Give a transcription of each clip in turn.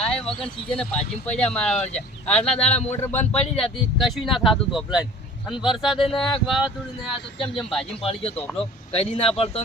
આ એ વગર સીઝને ભાજીમાં પડ્યા મારા વળશે આટલા દાડા મોટર બંધ પડી જતી કશું ના થતું ધોપલાને અને વરસાદે ને વાવાઝોડું ને આ તો જેમ જેમ ભાજીમાં પડી ગયો ધોપલો કદી ના પડતો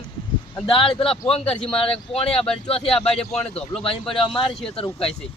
અને દાળ પેલા ફોન કરશે મારે પોણે આ બાજુ ચોથી આ બાજુ પોણે ધોપલો ભાજી પડ્યો મારે ખેતર ઉકાય છે.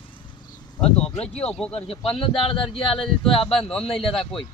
હવે ધોપલો કયો ઊભો કરશે? પંદર દાળ દરજી આલે છે તો આ બાદ નોમ નહીં લેતા કોઈ.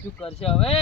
શું કરશે હવે?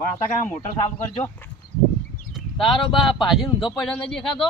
વાતા કાંઈ મોટર ચાલુ કરજો. તારો બા ભાજી ઊંધો પડ્યો નથી દેખાતો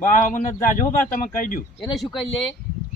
બા મને જાજો બા તમે કહી દઉં એટલે શું કરી લે?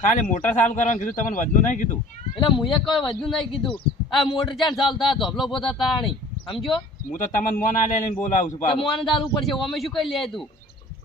ખાલી મોટર ચાલુ કરવાનું કીધું તમને વધનું નહીં કીધું. એટલે મુએ કોઈ વધુ નહીં કીધું. આ મોટર ચાલ ચાલતા ધોપલો પોતા તાણી સમજો? હું તો તમને મોન આલે લઈને બોલાવું છું તો પાછો મોને દારૂ પડશે અમે શું કરી લે તું?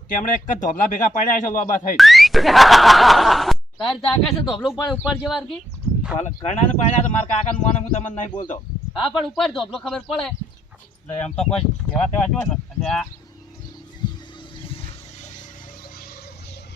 તેમણે એક જ ધોબલા ભેગા પડ્યા છે લોબા થઈ તારી તાકાત છે ધોપલો ઉપર ઉપર જવાર કી ઘણા ને પડ્યા તો મારા કાકા મોને હું તમને નહીં બોલતો. હા પણ ઉપર ધોબલો ખબર પડે. એટલે એમ તો કોઈ એવા તેવા છો ને એટલે આ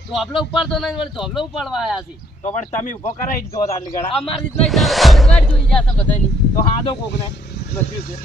ધોપલો ઉપર તો નહીં મને ધોપલો ઉપાડવા આવ્યા છે. તો પણ તમે ઊભો કરાવી જ જો આટલી ગળા. અમારી રીત નહીં ચાલે ગાડી જોઈ જશે બધાની. તો હાદો કોક ને નથી છે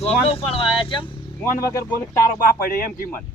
ધોપલો ઉપાડવા આવ્યા છે એમ? મોન વગર બોલે તારો બા પડે એમ કિંમત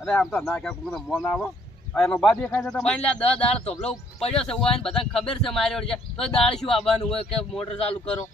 અરે આમ તો ના કે કોકનો મોન આવો. આ એનો બા દેખાય છે તમને? એટલે દસ દાળ ધોબલો પડ્યો છે હોય બધાને ખબર છે મારી છે. તો દાળ શું આવવાનું હોય કે મોટર ચાલુ કરો?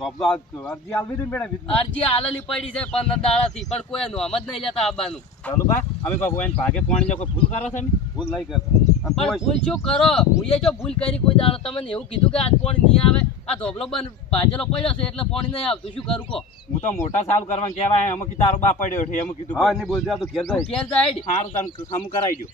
અરજી આલવી દે મેડમ વિધનું. અરજી આલેલી પડી છે પંદર દાડાથી પણ કોઈ નોમ જ નહીં લેતા આવવાનું ચાલો બા અમે કોઈ કોઈ ભાગે પાણી કોઈ ભૂલ કરો તમે? ભૂલ નહીં કરતા પણ ભૂલ શું કરો? હું એ જો ભૂલ કરી કોઈ દાડો તમને એવું કીધું કે આજ પાણી નહીં આવે? આ ધોબલો બંધ ભાજેલો પડ્યો છે એટલે પાણી નહીં આવતું. શું કરું કો હું તો મોટા સાલ કરવાનું કહેવાય અમે તારો બા પડ્યો છે એમ કીધું હા નહીં બોલજો આ તો ઘેર જાય. ઘેર જાય સારું તને હમ કરાવી દો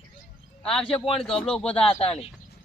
આવશે પાણી ધોબલો ઊભો થા હતા ને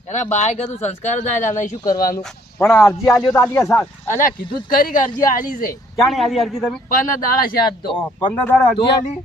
એના બાય ગતું સંસ્કાર થાય નહીં શું કરવાનું? પણ અરજી આલ્યો તો આલી સાત અને કીધું જ ખરી કે અરજી આલી છે. ક્યાં આલી અરજી તમે? પંદર દાડા છે આજ તો. પંદર દાડા અરજી? આલી?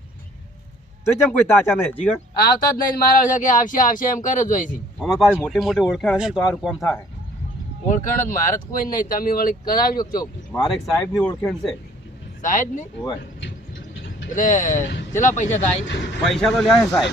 તો જેમ કોઈ તાચા નહીં? જીગર આવતા જ નહીં મારા છે કે આવશે આવશે એમ કરે જોઈ છે. અમારી પાસે મોટી મોટી ઓળખાણ છે ને તો સારું કામ થાય. ઓળખાણ જ મારે કોઈ નહીં તમે વળી કરાવજો ચોક. મારે સાહેબની ઓળખાણ છે. સાહેબની હોય. એટલે કેટલા પૈસા થાય? પૈસા તો લ્યા સાહેબ.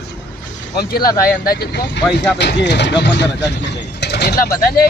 આમ કેટલા થાય અંદાજે તો? પૈસા તો જે દસ પંદર હજાર જાય. એટલા બધા લે?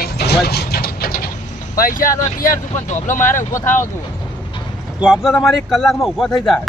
પૈસા તો તૈયાર છું પણ ધોબલો મારે ઊભો થાવ છું. તો આપણે તમારે એક કલાકમાં ઊભો થઈ જાય.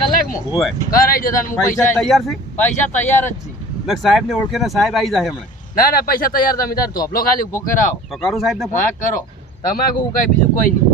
કલાકમાં? હોય. કરાઈ દેતા હું પૈસા તૈયાર છે? પૈસા તૈયાર જ છે. ને સાહેબ ને ઓળખે ને સાહેબ આવી જાય હમણાં. ના ના પૈસા તૈયાર તમે તાર ધોબલો ખાલી ઊભો કરાવો. તો કરો સાહેબ ને હા કરો. તમાકુ કઈ બીજું કોઈ નહીં.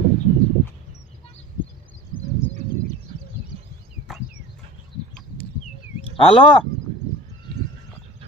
હાલો.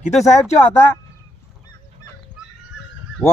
કીધું સાહેબ ચો હતા?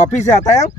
ઓફિસે હતા એમ?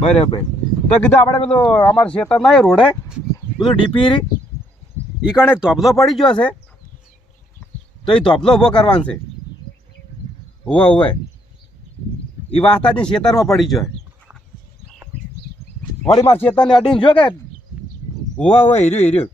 બરાબર. તો કીધું આપણે બધું અમારે શેતર નહીં, રોડે. બધું ડીપી એ કણે ધોપલો પડી ગયો છે. તો એ ધોબલો ઊભો કરવાનો છે. હોવે હોવે એ વાસ્તાજી શેતરમાં પડી ગયો વળી મારા શેતરને અડીને જો કે હોવા હોય હીર્યું હીર્યું.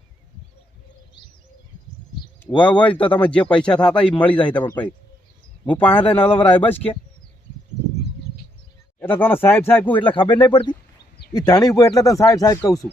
હોય હોય તો તમે જે પૈસા થતા એ મળી જાય તમને પછી હું પાસે લઈને અલવર આવી બસ કે. એટલે તને સાહેબ સાહેબ કહું એટલે ખબર નહીં પડતી. એ ધણી ઊભો એટલે તને સાહેબ સાહેબ કહું છું.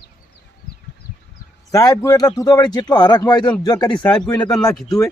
સાહેબ કહું એટલે તું તો વળી જેટલો હરખમાં આવી તો જો કદી સાહેબ કહીને તને ના કીધું હોય.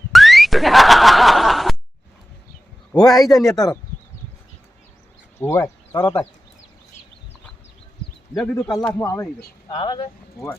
હોય આવી જાય ને તરત. હોય તરત જ મેં કીધું કલાકમાં આવે. આવે છે? હોય.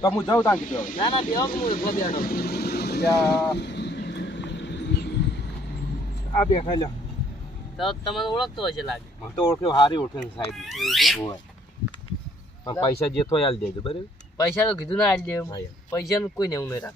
તો હું જાઉં ત્યાં કીધું ના ના બેહો હું બેઠો. ત્યાં આ બેઠા લ્યો તો તમને ઓળખતો હશે લાગે. મને તો ઓળખ્યો હારી ઓળખે સાહેબ. હોય. પણ પૈસા જે થોય આલી દેજો બરાબર? પૈસા તો કીધું ના આલી હા દે યાર. પૈસાનું કોઈ ને એવું નહીં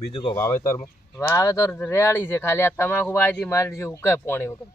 બીજું કહો વાવેતરમાં? વાવેતર રેડી છે ખાલી આ તમાકુ વાયતી મારી છે ઉકાય પોણી વગર.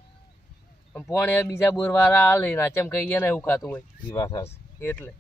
પણ બીજા બોરવાળા આલે ના ચમ કઈ એને ઉકાતું હોય. એ વાત એટલે.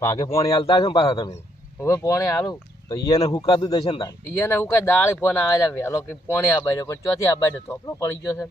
ભાગે પોણી હાલતા ને પાછા તમે? હવે પોણી આલું. તો ઈયાને હુકાતું જ છે ને તારે? ઈયાને હુકા દાળી ફોન આવેલા વેલો કે પોણી આબાડે પણ ચોથી આબાડે તોપલો પડી ગયો છે.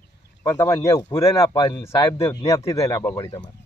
પણ તમારે ને ઉભું રહે ને સાહેબ ને નેપથી થઈને આબા પડી તમારે.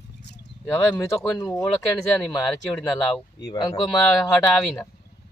હવે મેં તો કોઈ ઓળખેણ છે નહીં મારે ચેવડી ના લાવું. અને કોઈ મારે હટ આવી ના.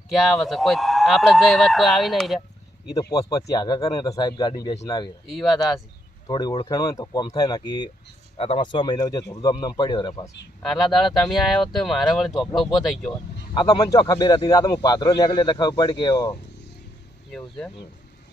ક્યાં આવે છે? કોઈ આપણે જઈ વાત કોઈ આવી નહીં રહ્યા. એ તો પોસ પછી આગળ કરે તો સાહેબ ગાડી બેસીને આવી એ વાત હાસી થોડી ઓળખેણ હોય ને તો કોમ થાય ને કે આ તમારે સો મહિના વચ્ચે ધોબધો પડ્યો રે પાછો. આટલા દાડા તમે આવ્યા તો મારે વળી ધોપલો ઊભો થઈ ગયો. આ તો મને ચો ખબર હતી. આ તો હું પાદરો નીકળે એટલે ખબર પડી કે એવું. છે.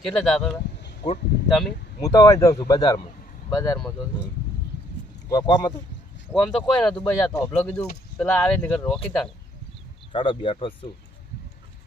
કેટલે જાતો હતા? કુટ તમે? હું તો વાંચ જાઉં છું બજારમાં. બજારમાં તો કોઈ કોમ હતું? કોમ તો કોઈ નતું બજાર તો હપલો કીધું. પેલા આવે ને રોકી તા. કાઢો બેઠો છું.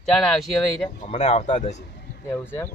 ચાણ આવશે હવે રે હમણાં આવતા જ હશે. એવું છે એમ?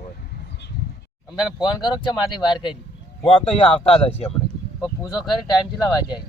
તને ફોન કરો કે માટી વાર કરી? ફોન તો એ આવતા જ હશે હમણાં. પણ પૂછો ખરી ટાઈમ કેટલા વાગ્યા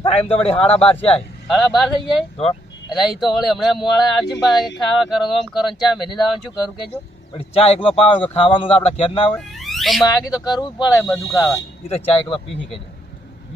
ટાઈમ તો વળી સાડા બાર છે. આય. સાડા બાર થઈ જાય? તો? એટલે એ તો વળી હમણાં મોડા આવશે ખાવા કરો આમ કરો ચા મેલી લાવવાનું શું કરું કેજો પણ ચા એકલો પાવ કે ખાવાનું તો આપણા ઘેર ના હોય? પણ માગી તો કરવું જ પડે બધું ખાવા. એ તો ચા એકલો પીવી કેજો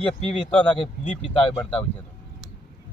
એ પીવી તો ના કે ની પીતા હોય બનતા હોય છે તો.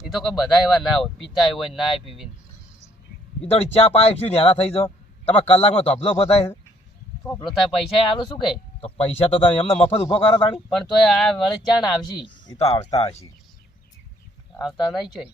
એ તો કોઈ બધા એવા ના હોય પીતા હોય ના પીવીને. એ તો ચા પાય શું ન્યારા થઈ જો તમે કલાકમાં ધોબલો બતાય ધોબલો થાય પૈસા આલો શું કે? તો પૈસા તો તમે એમને મફત ઊભો કરો તાણી. પણ તો આ વળી ના આવશે. એ તો આવતા હશે. આવતા નહીં ચોય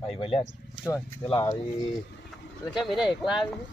ભાઈ ભલ્યા ચોય પેલા આવી એટલે કેમ એને એકલા આવી છે?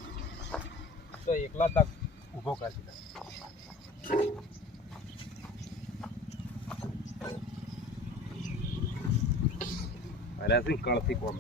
તો એકલા તક ઊભો કરશે અરે સિંહ કળથી કોમ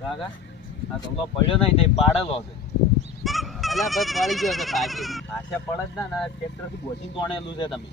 કાકા આ ધંધો પડ્યો નહીં તે પાડેલો છે. એટલે બસ પાડી ગયો છે પાછી. પાછા પડે જ ના ના ટ્રેક્ટરથી બોચીને કોણેલું છે તમે.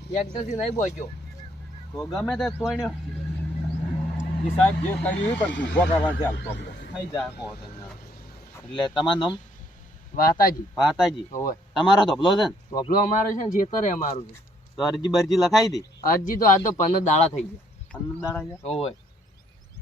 ટ્રેક્ટરથી નહીં પહોંચ્યો તો ગમે તે તોડ્યો એ સાહેબ જે કર્યું એ પણ ઊભો કરવાનું છે હાલ પ્રોબ્લેમ થઈ જાય કહો તમને એટલે તમારું નામ? વાતાજી. વાતાજી. હોય તમારો ધોબલો છે ને? ધોબલો અમારો છે ને જેતર અમારું છે. તો અરજી બરજી લખાઈ દી. અરજી તો આજ તો પંદર દાડા થઈ ગયા. પંદર દાડા ગયા? હોય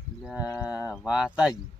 એટલે વાતાજી.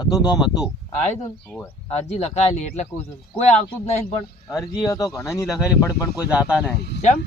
હતું નામ હતું. આવી તું ને? હોય અરજી લખાયેલી એટલે કહું છું. કોઈ આવતું જ નહીં પણ. અરજી તો ઘણાની લખાયેલી પણ પણ કોઈ જાતા નહીં. કેમ?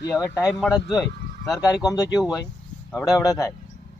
એ હવે ટાઈમ મળે જ જોઈ. સરકારી કોમ તો કેવું હોય? હવડે હવડે થાય.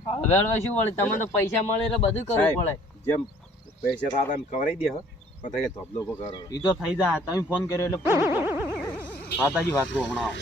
હવે હવે શું મળે તમને પૈસા મળે એટલે બધું કરવું. પડે. જેમ પૈસા થતા એમ કવરાઈ દે કે ધોપલો ઊભો કરો. એ તો થઈ જાય તમે ફોન કર્યો એટલે. વાતાજી વાત કરું હમણાં.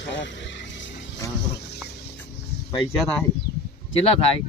પૈસા થાય. કેટલા થાય?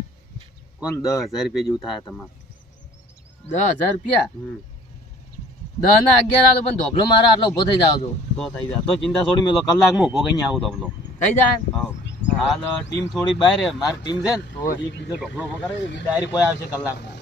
કોણ? દસ હજાર રૂપિયા જેવું થાય તમારે. દસ હજાર રૂપિયા? હમ. દસ ના અગિયાર આલો પણ ધોબલો મારા આટલો ઊભો થઈ જાવ તો. તો થઈ જાય. તો ચિંતા છોડી મેલો કલાકમાં ઊભો કઈ આવું ધોબલો થઈ જાય? હાલ ટીમ થોડી બહાર છે. મારી ટીમ છે ને તો એક બીજો ધોબલો ઊભો કરે. ડાયરી કોઈ આવશે કલાકમાં.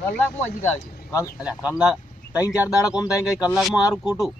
કલાકમાં હજી આવશે. કલ એટલે કલાક ત્રણ ચાર દાડા કોમ થાય કઈ કલાકમાં સારું ખોટું?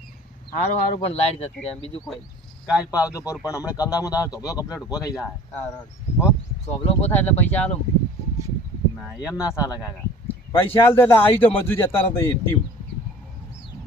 સારું સારું પણ લાઈટ જતી રહે એમ બીજું કોઈ. કાલ પાવ તો પર પણ હમણાં કલાકમાં તારો ધોબલો કમ્પ્લીટ ઊભો થઈ જાય. હા હો? ધોબલો ઊભો થાય એટલે પૈસા આલો. ના એમ ના ચાલે કાકા. પૈસા આલ દે એટલે આવી તો મજૂરી અત્યારે તો એ ટીમ.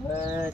તને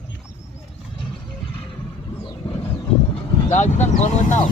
ફોન બતાવો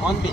ફોન પે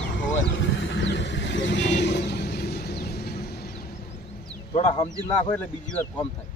થોડા સમજી નાખો એટલે બીજી વાર ફોન થાય.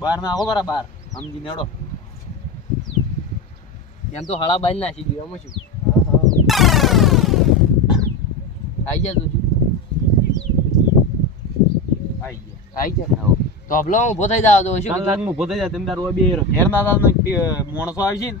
બાર ના આવો મારા બાર. સમજી નેડો. એમ તો હળા બાંધી નાખી ગયો એમ શું? આવી જાય તું આવી ગયા. આવી જાય ધોબલો ઊભો થઈ જાવ તો શું કીધું? કલાકમાં ઊભો થઈ જાય તમે તારો બે ઘેર ના ને ટી- માણસો આવશે ને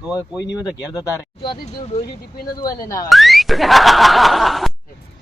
તો કોઈ નહીં હોય તો ઘેર જતા રહે. ચોથી જો ડોશી ટીપી નતું એટલે ના આવે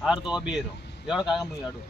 હાર તો બે રો જોડો કાકા હું આડું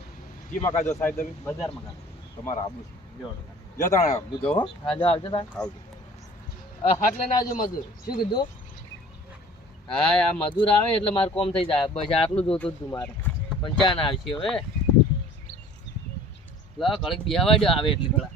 જીમાં કાજો સાહેબ તમે? બજારમાં કાકા. તમારા આબુ જોડ જો તાણે જો હો. હા જો આવજો તા આવજો. હાથ લઈને આવજો મજૂર. શું કીધું? હા આ મજૂર આવે એટલે મારે કોમ થઈ જાય. બસ આટલું જોતું જ તું મારે. પણ ચા ના આવશે હવે. લા કળક બેહવા જો આવે એટલી કળા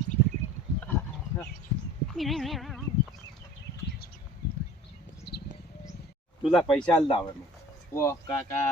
તુલા પૈસા હાલ દાવ એમ ઓ કાકા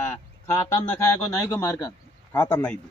ખાતા ન ખાયા કો નહીં કો મારકન ખાતર નહીં દે.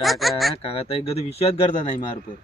કાકા કાકા તો ગદ વિશ્વાસ કરતા નહીં માર પર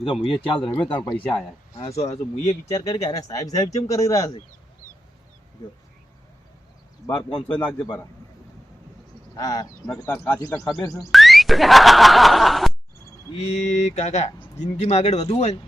તો મુએ ચાલ રમે તાર પૈસા આયા. હા સો હા શું હું વિચાર કરી કે અરે સાહેબ સાહેબ કેમ કરી રહ્યા છે? બાર પાંચસો નાખજે પરા. હા. નકર તાર કાચી તો ખબર છે. ઈ કાકા જિંદગીમાં આગળ વધવું હોય ને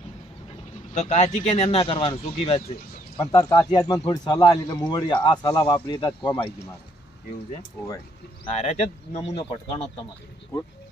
તો કાચી કે એમ ના કરવાનું? સુખી વાત છે. પણ તાર કાચી આજ મને થોડી સલાહ આલી એટલે વળી આ સલાહ વાપરી એટલે કોમ આવી ગઈ મારે. એવું છે? ઓવાય હારે છે નમૂનો પટકાણો તમારે.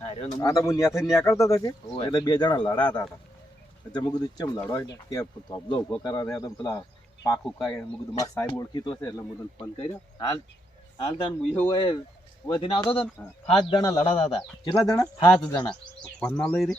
હારે આ નમૂનો. તો હું ન્યાથી નીકળતો હતો કે એટલે બે જણા લડાતા હતા. એટલે મેં કીધું ચમ લડો એટલે કે ધોબલો ઊભો કરા ને એકદમ પેલા પાકું કાંઈ મેં કીધું મારા સાહેબ ઓળખીતો છે એટલે હું તને ફોન કર્યો. હાલ હાલ તને એવું હોય વધીને આવતો હતો ને સાત જણા લડાતા હતા. કેટલા જણા? સાત જણા. ફોન ના લઈ રે.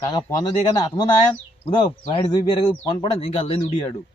કાકા ફોન દેખા ને હાથમાં ના આયા હું તો વાઈટ જોઈ બે ફોન પડે ને ગાલ લઈને ઉડી આડું.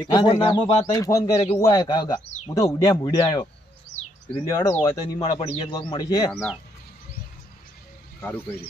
એક ફોન ના હું પાછા તઈ ફોન કરે કે હું કાકા હું તો ઉડ્યા મુડ્યા આવ્યો કીધું લેવડો હોય તો નહીં મળે પણ ઈયત વખ મળી છે ના. સારું સારું દે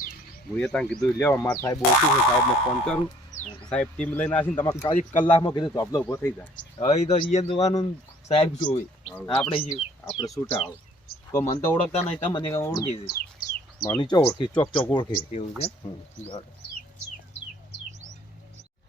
હું એ ત્યાં કીધું લેવા મારા સાહેબ ઓછું છે સાહેબને ફોન કરું. સાહેબ ટીમ લઈને આવીને તમારે કાલે કલાકમાં કીધું ઊભો થઈ જાય. હવે તો જોવાનું સાહેબ હોય આપણે જીવ આપણે છૂટા આવો. પણ મને તો ઓળખતા નહીં તમને મને ઓળખી છે. માની ચો ઓળખી ચોક ચોક ઓળખી. એવું છે?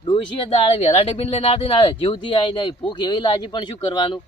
ડોશીએ દાળ વહેલા ટિફિન લઈને આવતી ને આવે જીવતી આવી. નહીં ભૂખ એવી લાગી પણ શું કરવાનું?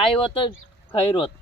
આવ્યો તો ખાઈ રોત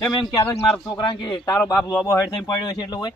કેમ એમ ક્યારેક મારા છોકરા કે તારો બાપ લોબો હેડ થઈને પડ્યો છે એટલે હોય?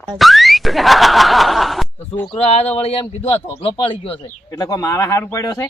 છોકરો આ તો વળી એમ કીધું આ થોભલો પડી ગયો છે. એટલે કોઈ મારા હારું પડ્યો છે?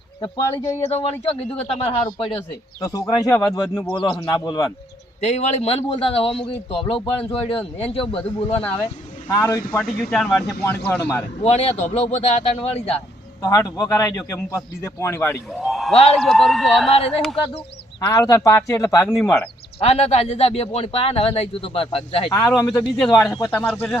તો પડી જઈએ તો વળી ચો કીધું કે તમારે સારું પડ્યો છે? તો છોકરા છે વધ વધનું બોલો ના બોલવાનું. તે વળી મન બોલતા હતા હું મૂકી તોબલો ઉપર છોડ્યો ને એને જો બધું બોલવાનું આવે? સારું ઈટ પટી ગયું ચાર વાર છે પાણી ખોડ મારે. પોણિયા થોભલો ઉપર થયા ને વળી જાય. તો હાટ ઊભો કરાવી દો કે હું પાછું બીજે પાણી વાળી ગયો. વાળી ગયો કરું છું અમારે નહીં હુકાતું? સારું તાર પાક છે એટલે ભાગ નહીં મળે. આ નતા આજે જા બે પોણી પાન હવે નહીં જોતો બાર ભાગ જાય. સારું અમે તો બીજે જ વાળે પણ તમારું પેલું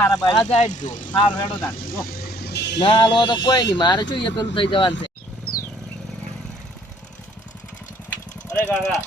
હારા આ જાય જો સારું હેડો તાર ના લો તો કોઈ નહીં મારે શું એ પેલું થઈ જવાનું છે? અરે કાકા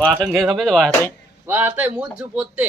વાતન ઘેર ખબર છે વાતે? વાત હું જ છું પોતે.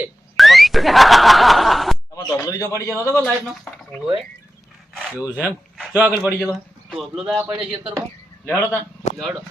તમારો ધોબલો બીજો પડી ગયો હતો લાઈટ નો? ઓય એવું છે એમ? શું આગળ પડી ગયો થોભલો દા પડે ખેતરમાં. લેડો તા. લેડો.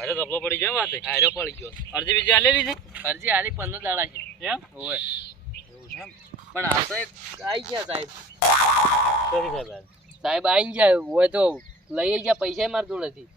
અરે તબલો પડી ગયો વાતે? આરો પડી ગયો. અરજી બીજી આલેલી છે? અરજી આલી પંદર દાડા છે. એમ? ઓય એવું છે એમ? પણ આ તો એક આવી ગયા સાહેબ. સાહેબ સાહેબ આવી ગયા હોય તો લઈ ગયા પૈસા માર જોડેથી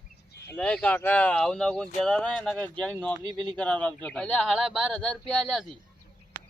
એટલે કાકા આવું ના કોણ કહેતા હતા ને કે જ્યાં નોકરી પેલી કરાવવા તમે. એટલે હાડા બાર હજાર રૂપિયા આલ્યા છે.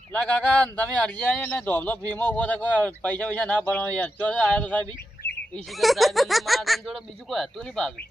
એટલે કાકા તમે અરજી આવી એટલે ધોબલો ફ્રીમાં ઊભો થાય પૈસા પૈસા ના ભરવાનો યાર. ચો આયા તો સાહેબ? ઈ? શિખર સાહેબ જોડે બીજું કોઈ હતું નહીં પાછું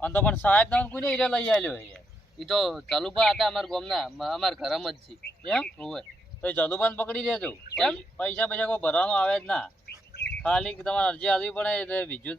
અને તો પણ સાહેબ તમે કોઈને લઈ આવ્યો યાર. એ તો ચાલુ પણ હતા અમારા ગામના અમારા ઘરમાં જ છે. એમ? ઓય તો એ જદુબાન પકડી લેજો. કેમ? પૈસા પૈસા કોઈ ભરવાનો આવે જ ના. ખાલી તમારે અરજી આપવી પડે એટલે બીજું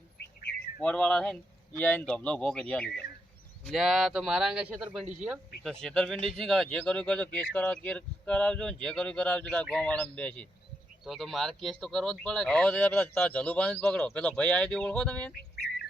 બોર્ડવાળા છે ને એ આવીને ધોબલો ઊભો કરી આલી તમે તો મારા અંગે છેતરપિંડી છે તો છેતરપિંડી છે જે કર્યું કરજો કેસ કરાવ કેર કરાવજો ને જે કર્યું કરાવજો તાર ગામવાળાને બેસી. તો તો મારે કેસ તો કરવો જ પડે. હવે તો પેલા તારા જલુબાન જ પકડો. પેલો ભાઈ આવી હતી ઓળખો તમે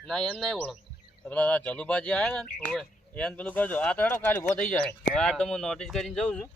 ના એમ નહીં ઓળખો તો પેલા તારા જલુબા જે આવ્યા ને? હોય એને પેલું કરજો. આ તો હેડો કાલે ઊભો થઈ જાય. હવે આ તો હું નોટિસ કરીને જઉં છું.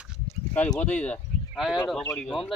કાલે ઊભો થઈ જાય. હા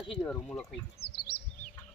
શી હું લખાઈ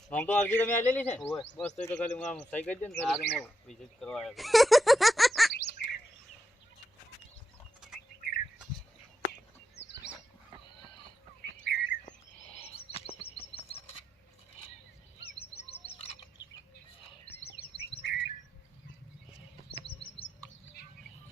દઉં આમ તો અરજી તમે આલેલી છે? ઓય બસ તો તો ખાલી હું આમ સહી કરી દે ને ખાલી તમે વિઝિટ કરવા આવ્યા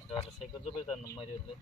સાયકલ સહી કરજો ભાઈ તાર નંબર એટલે.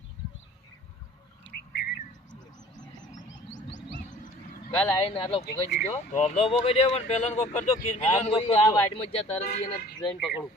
કાલ આવીને આટલો ભેગો દીધો ધોબલો કરી દે પણ પેલો કોક કરજો આ બીજો કોક કરજો. આ વાટમાં જ જ્યાં તરત એને જઈને પકડું.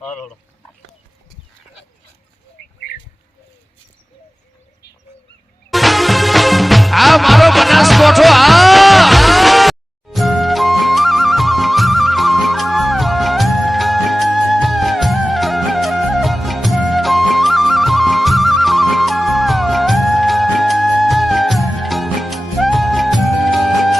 હા હાલો